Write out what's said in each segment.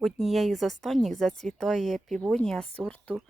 Однією з останніх зацвітає півонія сорту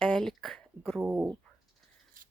Elk Grove.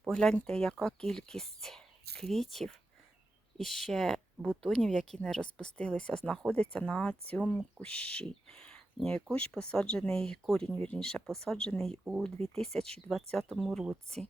Погляньте, яка кількість квітів і ще бутонів, які не розпустилися, знаходиться на цьому кущі. Е, Кущ посаджений, корінь, вірніше, посаджений у 2020 році.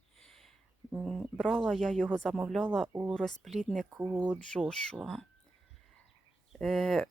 Брала я його, замовляла у розпліднику Джошуа. Е,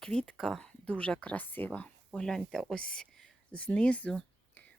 Квітка дуже красива. Погляньте, ось знизу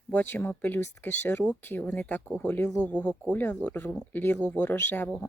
бачимо пелюстки широкі, вони такого лілового кольору, лілово-рожевого.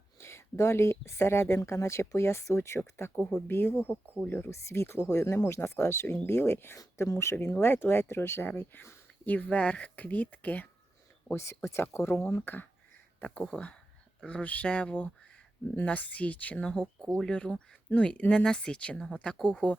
Далі серединка, наче поясочок такого білого кольору, світлого. Не можна сказати, що він білий, тому що він ледь-ледь рожевий. І верх квітки, ось оця коронка такого рожево насиченого кольору. Ну, не насиченого, такого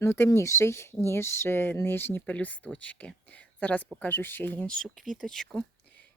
ну, темніший, ніж е, нижні пелюсточки. Зараз покажу ще іншу квіточку,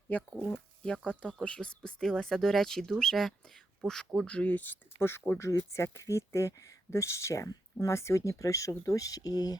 яку, яка також розпустилася. До речі, дуже пошкоджують, пошкоджуються квіти дощем. У нас сьогодні пройшов дощ, і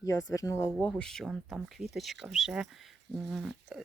я звернула увагу, що там квіточка вже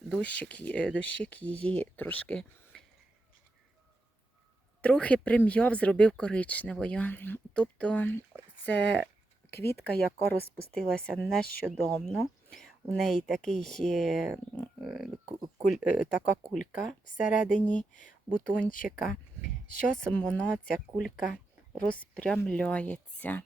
дощик, дощик її трошки трохи прим'яв, зробив коричневою. Тобто це квітка, яка розпустилася нещодавно. У неї такий, куль- е, така кулька всередині бутончика. З часом вона, ця кулька розпрямляється.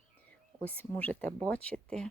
Ось можете бачити,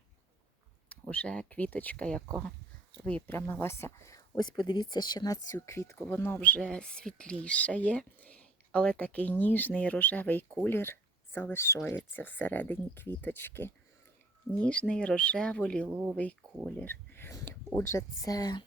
вже квіточка, яка випрямилася. Ось подивіться ще на цю квітку, вона вже світлішає, але такий ніжний рожевий колір залишається всередині квіточки. Ніжний рожево-ліловий колір. Отже, це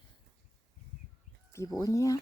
півонія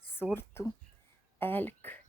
сорту Elk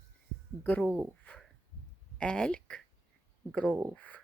Grove. Elk Grove.